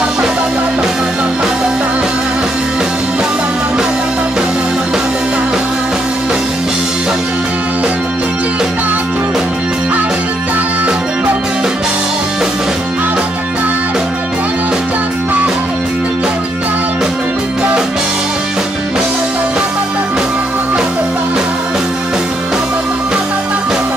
Bye.